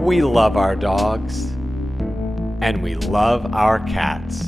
We love our dogs. And we love our cats.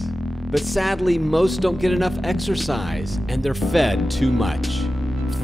But sadly, most don't get enough exercise and they're fed too much.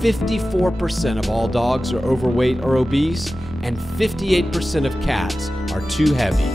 54% of all dogs are overweight or obese, and 58% of cats are too heavy.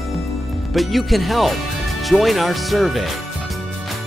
But you can help. Join our survey.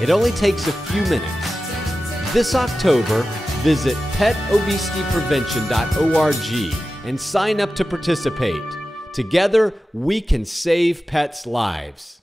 It only takes a few minutes. This October, visit petobesityprevention.org and sign up to participate. Together, we can save pets' lives.